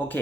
โอเค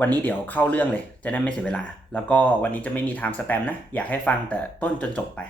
วันนี้เดี๋ยวเข้าเรื่องเลย จะได้ไม่เสียเวลา แล้วก็วันนี้จะไม่มีไทม์สแตมนะ อยากให้ฟังแต่ต้นจนจบไป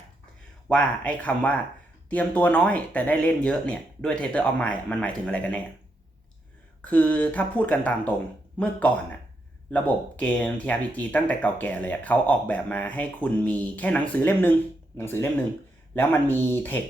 ว่าไอ้คำว่าเตรียมตัวน้อยแต่ได้เล่นเยอะเนี่ย ด้วยเทเตอร์ออฟไมมันหมายถึงอะไรกันแน่ คือถ้าพูดกันตามตรงเมื่อก่อนอะระบบเกม TRPG ตั้งแต่เก่าแก่เลยอะเขาออกแบบมาให้คุณมีแค่หนังสือเล่มหนึ่งหนังสือเล่มหนึ่งแล้วมันมีเทค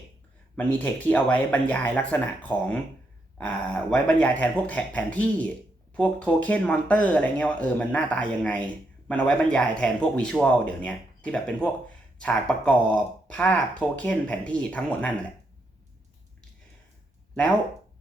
มันมีเทคที่เอาไว้บรรยายลักษณะของอ่าไว้บรรยายแทนพวกแผนที่ พวกโทเค็นมอนเตอร์อะไรเงี้ยว่าเออมันหน้าตายังไง มันเอาไว้บรรยายแทนพวกวิชวลเดี๋ยวนี้ที่แบบเป็นพวกฉากประกอบภาพโทเค็นแผนที่ทั้งหมดนั่นแหละ แล้ว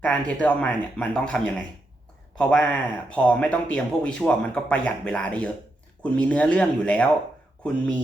การเทเตอร์ออกมาเนี่ยมันต้องทำยังไง เพราะว่าพอไม่ต้องเตรียมพวกวิชวลมันก็ประหยัดเวลาได้เยอะ คุณมีเนื้อเรื่องอยู่แล้ว คุณมี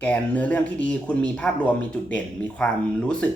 แกนเนื้อเรื่องที่ดี คุณมีภาพรวมมีจุดเด่น มีความรู้สึก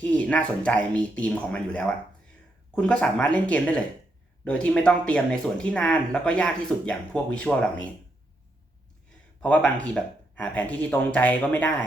ที่น่าสนใจมีธีมของมันอยู่แล้วอะคุณก็สามารถเล่นเกมได้เลย โดยที่ไม่ต้องเตรียมในส่วนที่นานแล้วก็ยากที่สุดอย่างพวกวิชวลเหล่านี้ เพราะว่าบางทีแบบหาแผนที่ที่ตรงใจก็ไม่ได้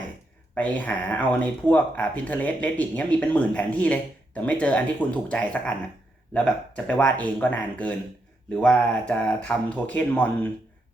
ไปหาเอาในพวกอ่า Pinterest Reddit เนี้ยมีเป็นหมื่นแผนที่เลย แต่ไม่เจออันที่คุณถูกใจสักอันอะแล้วแบบจะไปวาดเองก็นานเกิน หรือว่าจะทำโทเค็นมอน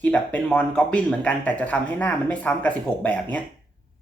ที่แบบเป็นมอนกอบบินเหมือนกันแต่จะทำให้หน้ามันไม่ซ้ำกับ 16 แบบเนี้ย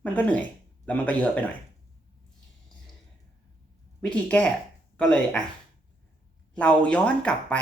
มันก็เหนื่อย แล้วมันก็เยอะไปหน่อย วิธีแก้ก็เลยอะ เราย้อนกลับไป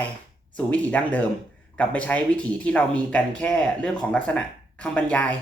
สู่วิถีดั้งเดิม กลับไปใช้วิถีที่เรามีกันแค่เรื่องของลักษณะคำบรรยาย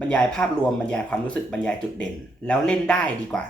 บรรยายภาพรวมบรรยายความรู้สึกบรรยายจุดเด่น แล้วเล่นได้ดีกว่า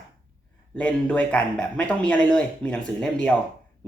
เล่นด้วยกันแบบไม่ต้องมีอะไรเลย มีหนังสือเล่มเดียว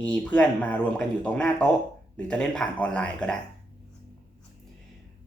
มีเพื่อนมารวมกันอยู่ตรงหน้าโต๊ะ หรือจะเล่นผ่านออนไลน์ก็ได้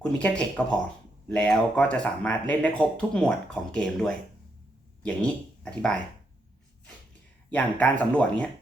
คุณมีแค่เทคก็พอ แล้วก็จะสามารถเล่นได้ครบทุกหมวดของเกมด้วย อย่างนี้อธิบาย อย่างการสำรวจเนี้ย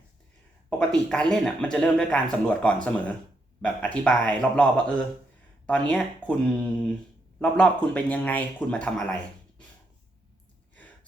ปกติการเล่นอะมันจะเริ่มด้วยการสำรวจก่อนเสมอ แบบอธิบายรอบๆว่าเออ ตอนเนี้ยคุณรอบๆ คุณเป็นยังไง คุณมาทำอะไร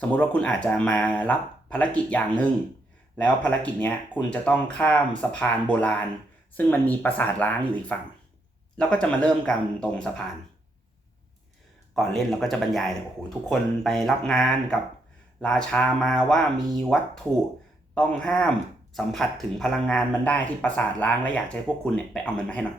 สมมุติว่าคุณอาจจะมารับภารกิจอย่างหนึ่งแล้วภารกิจเนี้ยคุณจะต้องข้ามสะพานโบราณ ซึ่งมันมีปราสาทล้างอยู่อีกฝั่ง แล้วก็จะมาเริ่มกันตรงสะพาน ก่อนเล่นเราก็จะบรรยายเลยโอ้โหทุกคนไปรับงานกับราชามาว่ามีวัตถุต้องห้าม สัมผัสถึงพลังงานมันได้ที่ปราสาทล้างและอยากให้พวกคุณเนี่ยไปเอามันมาให้หน่อย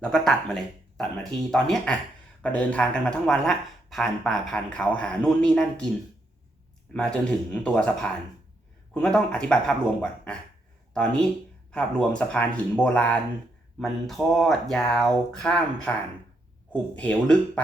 แล้วก็ตัดมาเลย ตัดมาที่ตอนเนี้ยอะก็เดินทางกันมาทั้งวันละ ผ่านป่าผ่านเขาหานู่นนี่นั่นกิน มาจนถึงตัวสะพาน คุณก็ต้องอธิบายภาพรวมก่อนอะตอนนี้ภาพรวมสะพานหินโบราณ มันทอดยาวข้ามผ่านหุบเหวลึกไป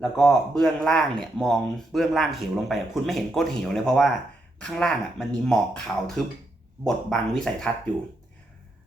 แล้วก็เบื้องล่างเนี่ยมองเบื้องล่างเหวลงไป คุณไม่เห็นก้นเหวเลยเพราะว่า ข้างล่างอะมันมีหมอกขาวทึบบดบังวิสัยทัศน์อยู่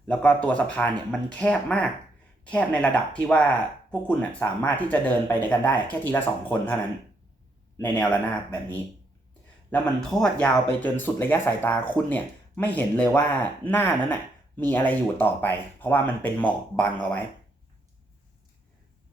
แล้วก็ตัวสะพานเนี่ยมันแคบมาก แคบในระดับที่ว่าพวกคุณอะสามารถที่จะเดินไปด้วยกันได้ แค่ทีละสองคนเท่านั้น ในแนวระนาบแบบนี้ แล้วมันทอดยาวไปจนสุดระยะสายตาคุณเนี่ยไม่เห็นเลยว่าหน้านั้นอะมีอะไรอยู่ต่อไป เพราะว่ามันเป็นหมอกบังเอาไว้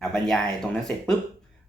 อะบรรยายตรงนั้นเสร็จปุ๊บ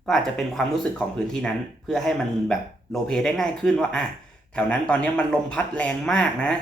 ก็อาจจะเป็นความรู้สึกของพื้นที่นั้น เพื่อให้มันแบบโลเพได้ง่ายขึ้นว่าอะ แถวนั้นตอนนี้มันลมพัดแรงมากนะ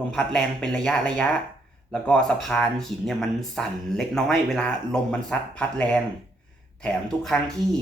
ลมพัดแรงเป็นระยะระยะ แล้วก็สะพานหินเนี่ยมันสั่นเล็กน้อย เวลาลมมันซัดพัดแรง แถมทุกครั้งที่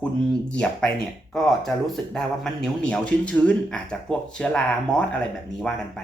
คุณเหยียบไปเนี่ยก็จะรู้สึกได้ว่ามันเหนียวเหนียวชื้นชื้นอาจจะพวกเชื้อรามอสอะไรแบบนี้ว่ากันไป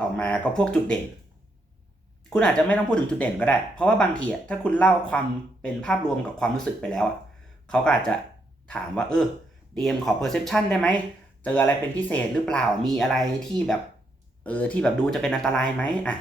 ต่อมาก็พวกจุดเด่น คุณอาจจะไม่ต้องพูดถึงจุดเด่นก็ได้ เพราะว่าบางทีอะถ้าคุณเล่าความเป็นภาพรวมกับความรู้สึกไปแล้วอะเขาก็อาจจะถามว่า เออ DM ขอ perception ได้ไหม เจออะไรเป็นพิเศษหรือเปล่ามีอะไรที่แบบเออที่แบบดูจะเป็นอันตรายไหมอะ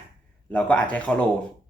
เราก็อาจจะเขาโล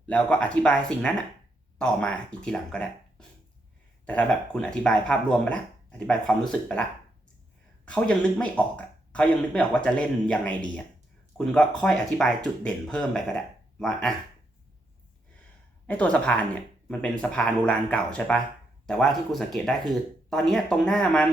แล้วก็อธิบายสิ่งนั้นอะต่อมาอีกทีหลังก็ได้ แต่ถ้าแบบคุณอธิบายภาพรวมไปละอธิบายความรู้สึกไปละเขายังนึกไม่ออกอะเขายังนึกไม่ออกว่าจะเล่นยังไงดีอะคุณก็ค่อยอธิบายจุดเด่นเพิ่มไปก็ได้ว่าอะไอตัวสะพานเนี่ยมันเป็นสะพานโบราณเก่าใช่ปะแต่ว่าที่คุณสังเกตได้คือ ตอนนี้ตรงหน้ามัน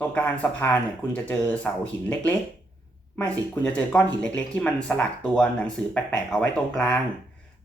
ตรงกลางสะพานเนี่ยคุณจะเจอเสาหินเล็กๆ ไม่สิคุณจะเจอก้อนหินเล็ก ๆ ที่มันสลักตัวหนังสือแปลกๆเอาไว้ตรงกลาง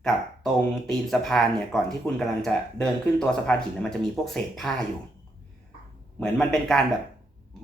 กับตรงตีนสะพานเนี่ยก่อนที่คุณกำลังจะเดินขึ้นตัวสะพานหินเนยมันจะมีพวกเศษผ้าอยู่ เหมือนมันเป็นการแบบ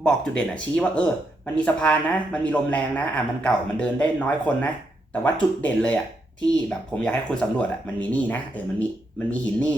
บอกจุดเด่นอะชี้ว่าเออ มันมีสะพานนะ มันมีลมแรงนะ อะมันเก่ามันเดินได้น้อยคนนะ แต่ว่าจุดเด่นเลยอะที่แบบผมอยากให้คุณสำรวจอะมันมีนี่นะเออมันมีมันมีหินนี่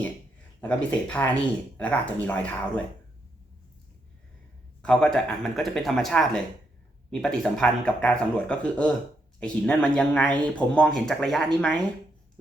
แล้วก็มีเศษผ้านี่แล้วก็อาจจะมีรอยเท้าด้วย เขาก็จะอะมันก็จะเป็นธรรมชาติเลย มีปฏิสัมพันธ์กับการสำรวจก็คือ เออไอหินนั่นมันยังไง ผมมองเห็นจากระยะนี้ไหม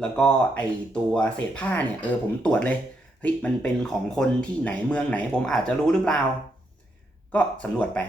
แล้วก็ไอตัวเศษผ้าเนี่ยเออผมตรวจเลยเฮ้ยมันเป็นของคนที่ไหนเมืองไหน ผมอาจจะรู้หรือเปล่า ก็สำรวจไป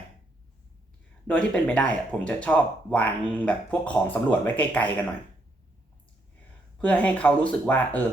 โดยที่เป็นไปได้อะผมจะชอบวางแบบพวกของสำรวจไว้ไกลๆกันหน่อย เพื่อให้เขารู้สึกว่า เออ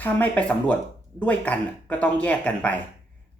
ถ้าไม่ไปสำรวจด้วยกันอะก็ต้องแยกกันไป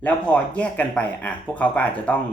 แล้วพอแยกกันไปอะพวกเขาก็อาจจะต้อง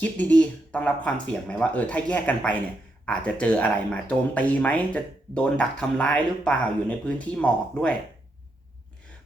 คิดดีๆ ต้องรับความเสี่ยงไหมว่าเออถ้าแยกกันไปเนี่ย อาจจะเจออะไรมาโจมตีไหมจะโดนดักทำร้ายหรือเปล่าอยู่ในพื้นที่หมอกด้วย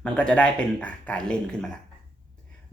มันก็จะได้เป็นอะการเล่นขึ้นมาละ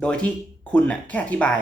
โดยที่คุณน่ะแค่อธิบาย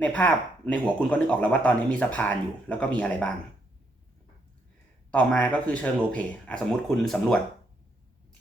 ในภาพในหัวคุณก็นึกออกแล้วว่าตอนนี้มีสะพานอยู่ แล้วก็มีอะไรบ้าง ต่อมาก็คือเชิงโรลเพย์อะสมมติคุณสำรวจ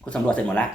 คุณสำรวจเสร็จหมดและ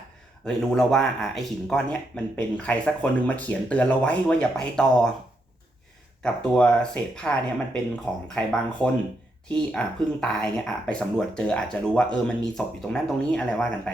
เอ้ยรู้แล้วว่าอะไอหินก้อนเนี้ยมันเป็นใครสักคนหนึ่งมาเขียนเตือนเราไว้ว่าอย่าไปต่อ กับตัวเศษผ้าเนี่ยมันเป็นของใครบางคนที่อะเพิ่งตายเงี้ยอะไปสำรวจเจออาจจะรู้ว่าเออมันมีศพอยู่ตรงนั้นตรงนี้อะไรว่ากันไป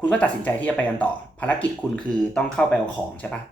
คุณก็ตัดสินใจที่จะไปกันต่อ ภารกิจคุณคือต้องเข้าไปเอาของใช่ปะ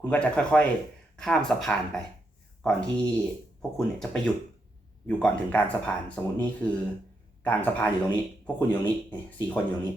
คุณก็จะค่อยๆข้ามสะพานไป ก่อนที่พวกคุณเนี่ยจะไปหยุดอยู่ก่อนถึงกลางสะพาน สมมตินี่คือกลางสะพานอยู่ตรงนี้ พวกคุณอยู่ตรงนี้นี่สี่คนอยู่ตรงนี้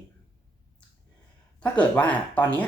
ถ้าเกิดว่าตอนเนี้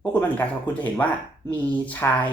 พวกคุณมาถึงกางสะพานคุณจะเห็นว่ามีชาย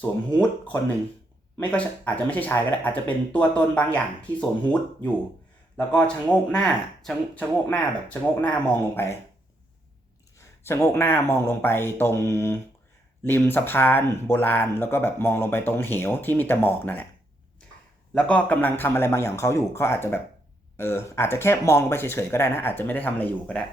สวมฮูดคนหนึ่งไม่ก็อาจจะไม่ใช่ชายก็ได้อาจจะเป็นตัวตนบางอย่างที่สวมฮูดอยู่ แล้วก็ชะโงกหน้าชะชะโงกหน้าแบบชะโงกหน้ามองลงไปชะโงกหน้ามองลงไปตรงริมสะพานโบราณ แล้วก็แบบมองลงไปตรงเหวที่มีแต่หมอกนั่นแหละแล้วก็กำลังทำอะไรบางอย่างเขาอยู่เขาอาจจะแบบเอออาจจะแค่มองไปเฉยๆก็ได้นะ อาจจะไม่ได้ทำอะไรอยู่ก็ได้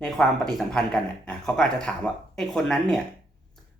ในความปฏิสัมพันธ์กันอะเขาก็อาจจะถามว่าไอ้คนนั้นเนี่ย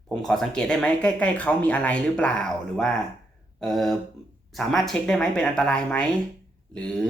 ผมขอสังเกตได้ไหมใกล้ๆเขามีอะไรหรือเปล่าหรือว่าเออสามารถเช็คได้ไหมเป็นอันตรายไหมหรือ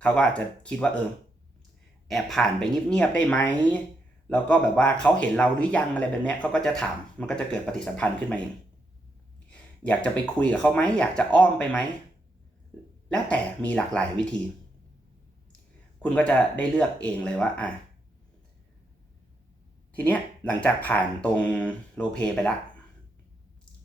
เขาก็อาจจะคิดว่าเออ แอบผ่านไปเงียบๆได้ไหมแล้วก็แบบว่าเขาเห็นเราหรือยังอะไรแบบเนี้ยเขาก็จะถามมันก็จะเกิดปฏิสัมพันธ์ขึ้นมาเองอยากจะไปคุยกับเขาไหมอยากจะอ้อมไปไหมแล้วแต่มีหลากหลายวิธี คุณก็จะได้เลือกเองเลยว่าอะ ทีเนี้ยหลังจากผ่านตรงโลเพไปละ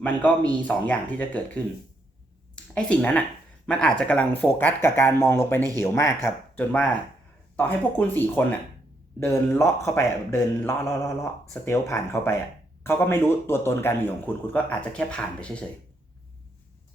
มันก็มีสองอย่างที่จะเกิดขึ้น ไอ้สิ่งนั้นอะ มันอาจจะกำลังโฟกัสกับการมองลงไปในเหวมากครับ จนว่าต่อให้พวกคุณสี่คนอะ เดินเลาะเข้าไปเดินเลาะเลาะเลาะเลาะสเตลผ่านเข้าไปอะเขาก็ไม่รู้ตัวตนการมีของคุณ คุณก็อาจจะแค่ผ่านไปเฉย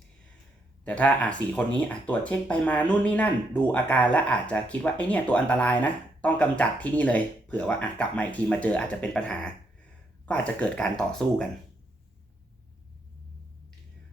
ๆแต่ถ้าอะสี่คนนี้อะตรวจเช็คไปมานู่นนี่นั่น ดูอาการแล้วอาจจะคิดว่าไอ้เนี่ยตัวอันตรายนะ ต้องกำจัดที่นี่เลย เผื่อว่าอะกลับมาอีกทีมาเจออาจจะเป็นปัญหา ก็อาจจะเกิดการต่อสู้กัน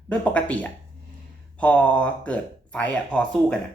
โดยปกติอะพอเกิดไฟอะพอสู้กันอะ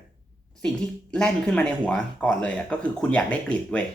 สิ่งที่แล่นขึ้นมาในหัวก่อนเลยอะก็คือคุณอยากได้กริดเว้ย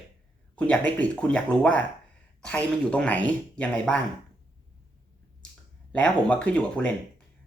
คุณอยากได้กริดคุณอยากรู้ว่าใครมันอยู่ตรงไหนยังไงบ้าง แล้วผมว่าขึ้นอยู่กับผู้เล่น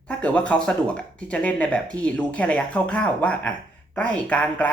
ถ้าเกิดว่าเขาสะดวกที่จะเล่นในแบบที่รู้แค่ระยะคร่าวๆว่าอะใกล้กลางไกล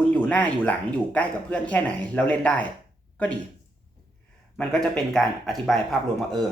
คุณอยู่หน้าอยู่หลังอยู่ใกล้กับเพื่อนแค่ไหน แล้วเล่นได้ ก็ดี มันก็จะเป็นการอธิบายภาพรวมว่าเออ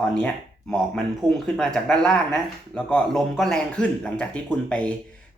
ตอนนี้หมอกมันพุ่งขึ้นมาจากด้านล่างนะ แล้วก็ลมก็แรงขึ้นหลังจากที่คุณไป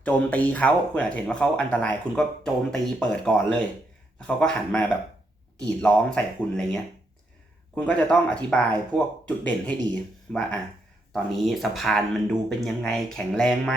โจมตีเขาคุณอาจเห็นว่าเขาอันตราย คุณก็โจมตีเปิดก่อนเลย แล้วเขาก็หันมาแบบกรีดร้องใส่คุณอะไรเงี้ย คุณก็จะต้องอธิบายพวกจุดเด่นให้ดีว่าอะตอนนี้สะพานมันดูเป็นยังไงแข็งแรงไหม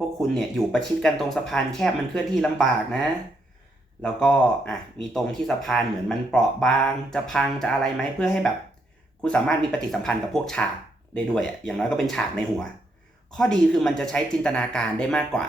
พวกคุณเนี่ยอยู่ประชิดกันตรงสะพานแคบมันเคลื่อนที่ลำบากนะ แล้วก็อะมีตรงที่สะพานเหมือนมันเปราะบาง จะพังจะอะไรไหมเพื่อให้แบบ คุณสามารถมีปฏิสัมพันธ์กับพวกฉากได้ด้วยอะอย่างน้อยก็เป็นฉากในหัว ข้อดีคือมันจะใช้จินตนาการได้มากกว่า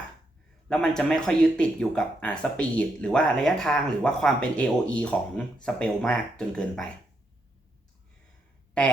แล้วมันจะไม่ค่อยยึดติดอยู่กับอ่าสปีดหรือว่าระยะทางหรือว่าความเป็น AOE ของสเปลมากจนเกินไป แต่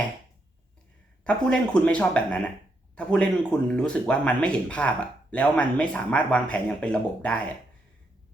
ถ้าผู้เล่นคุณไม่ชอบแบบนั้นอะถ้าผู้เล่นคุณรู้สึกว่ามันไม่เห็นภาพอะ แล้วมันไม่สามารถวางแผนอย่างเป็นระบบได้อะ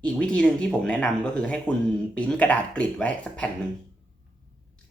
อีกวิธีหนึ่งที่ผมแนะนำก็คือให้คุณปิ้นกระดาษกริดไว้สักแผ่นหนึ่ง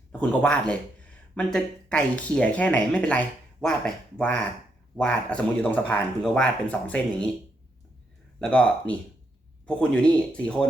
แล้วคุณก็วาดเลย มันจะไก่เขี่ยแค่ไหนไม่เป็นไร วาดไป วาด วาดสมมติอยู่ตรงสะพาน คุณก็วาดเป็นสองเส้นอย่างนี้ แล้วก็นี่ พวกคุณอยู่นี่สี่คน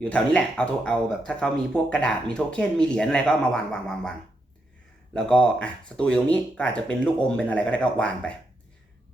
อยู่แถวนี้แหละ เอาเอาแบบถ้าเขามีพวกกระดาษ มีโทเค็น มีเหรียญอะไรก็เอามาวางวางวางวาง แล้วก็อะสตูอยู่ตรงนี้ก็อาจจะเป็นลูกอมเป็นอะไรก็ได้ก็วางไป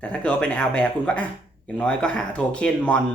แต่ถ้าเกิดว่าเป็นแอลแบร์คุณก็อะอย่างน้อยก็หาโทเค็นมอน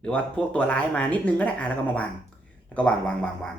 หรือว่าพวกตัวร้ายมานิดนึงก็ได้อะแล้วก็มาวาง แล้วก็วางวางวางวาง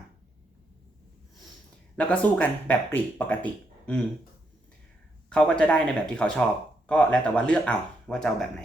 แล้วก็สู้กันแบบกริดปกติ อืมเขาก็จะได้ในแบบที่เขาชอบ ก็แล้วแต่ว่าเลือกเอาว่าจะเอาแบบไหน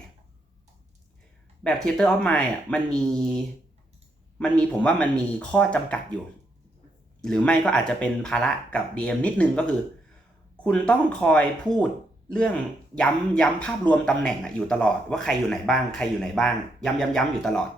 แบบ Theater of Mind อะมันมีมันมีผมว่ามันมีข้อจำกัดอยู่ หรือไม่ก็อาจจะเป็นภาระกับ DM นิดนึงก็คือ คุณต้องคอยพูด เรื่องย้ำย้ำภาพรวมตำแหน่งอะอยู่ตลอดว่าใครอยู่ไหนบ้างใครอยู่ไหนบ้าง ย้ำย้ำย้ำอยู่ตลอด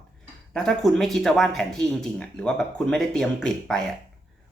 แล้วถ้าคุณไม่คิดจะวาดแผนที่จริงๆอะหรือว่าแบบคุณไม่ได้เตรียมกริดไปอะ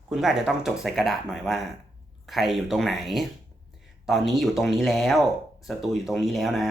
คุณก็อาจจะต้องจดใส่กระดาษหน่อยว่า ใครอยู่ตรงไหน ตอนนี้อยู่ตรงนี้แล้วศัตรูอยู่ตรงนี้แล้วนะ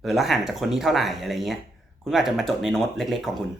เออแล้วห่างจากคนนี้เท่าไหร่อะไรเงี้ย คุณก็อาจจะมาจดในโน้ตเล็ก ๆ ของคุณ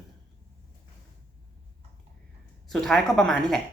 สุดท้ายก็ประมาณนี้แหละ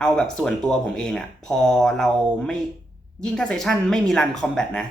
เอาแบบส่วนตัวผมเองอะพอเราไม่ ยิ่งถ้าเซสชันไม่มีรันคอมแบทนะ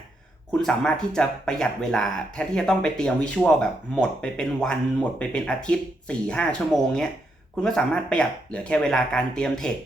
คุณสามารถที่จะประหยัดเวลา แทนที่จะต้องไปเตรียมวิชวลแบบหมดไปเป็นวันหมดไปเป็นอาทิตย์4ี่ห้าชั่วโมงเงี้ย คุณก็สามารถประหยัดเหลือแค่เวลาการเตรียมเทค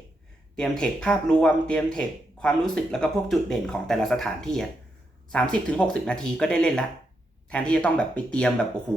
เตรียมเทคภาพรวม เตรียมเทคความรู้สึกแล้วก็พวกจุดเด่นของแต่ละสถานที่อะสามสิบถึงหกสิบนาทีก็ได้เล่นละแทนที่จะต้องแบบไปเตรียมแบบโอ้โห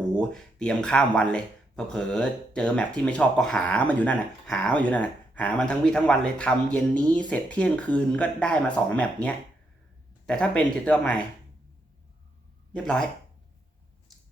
เตรียมข้ามวันเลยเผลอเจอแมปที่ไม่ชอบก็หามันอยู่นั่นน่ะหามันอยู่นั่นน่ะ หามันทั้งวี่ทั้งวันเลยทำเย็นนี้เสร็จเที่ยงคืนก็ได้มาสองแมปเนี้ย แต่ถ้าเป็นทิเตอร์ใหม่เรียบร้อย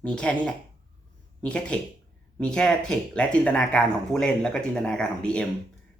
มีแค่นี้แหละ มีแค่เทค มีแค่เทคและจินตนาการของผู้เล่น แล้วก็จินตนาการของ DM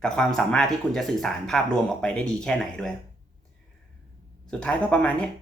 กับความสามารถที่คุณจะสื่อสารภาพรวมออกไปได้ดีแค่ไหนด้วย สุดท้ายก็ประมาณเนี้ย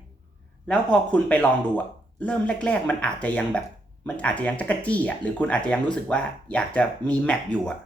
แล้วพอคุณไปลองดูอะเริ่มแรก ๆ มันอาจจะยังแบบ มันอาจจะยังจักรจี้อะหรือคุณอาจจะยังรู้สึกว่าอยากจะมีแมปอยู่อะ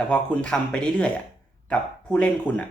แต่พอคุณทำไปเรื่อยๆอะกับผู้เล่นคุณอะ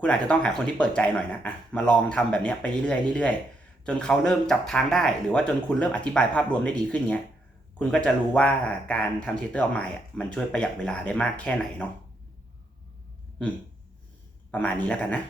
คุณอาจจะต้องหาคนที่เปิดใจหน่อยนะอะมาลองทำแบบนี้ไปเรื่อยๆเรื่อยๆจนเขาเริ่มจับทางได้ หรือว่าจนคุณเริ่มอธิบายภาพรวมได้ดีขึ้นเนี้ยคุณก็จะรู้ว่าการทำเทเตอร์ออกมาอะมันช่วยประหยัดเวลาได้มากแค่ไหนเนาะอืม ประมาณนี้แล้วกันนะ